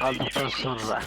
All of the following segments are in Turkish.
aldıktan sonra.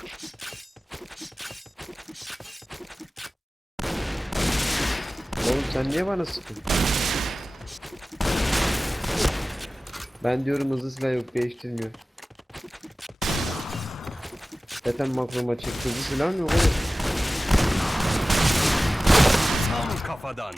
Oğlum sen niye bana sıkın? Ben diyorum hızlı silah yok değiştirmiyor. Zaten makroma çek hızlı silah yok oğlum. Tam kafadan.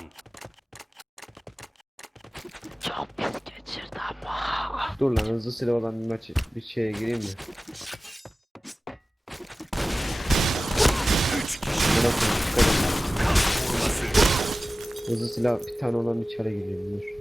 Çok pis geçirdi ama. Dur lan hızlı silah olan bir maç bir şeye gireyim mi? Çıkalım. vurması. Hızlı silah bir tane olan içeri gireyim dur.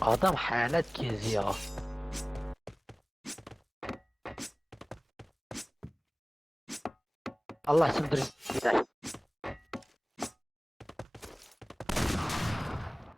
Adam hayalet geziyor. Allah durun. Gider.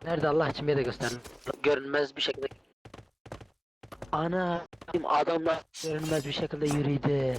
Nerede Allah için bir de gösterin. Görünmez bir şekilde. Ana adamlar görünmez bir şekilde yürüdü.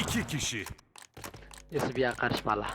İki kişi. Yusuf ya karışma Allah.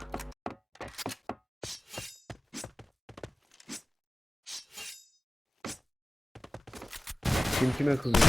Kim kime kızıyor?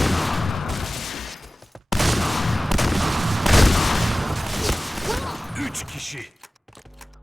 Üç kişi.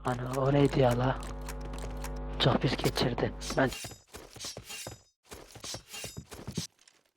Ana o neydi ya la? Çok pis geçirdi. Ben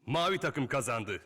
Mavi takım kazandı.